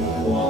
one.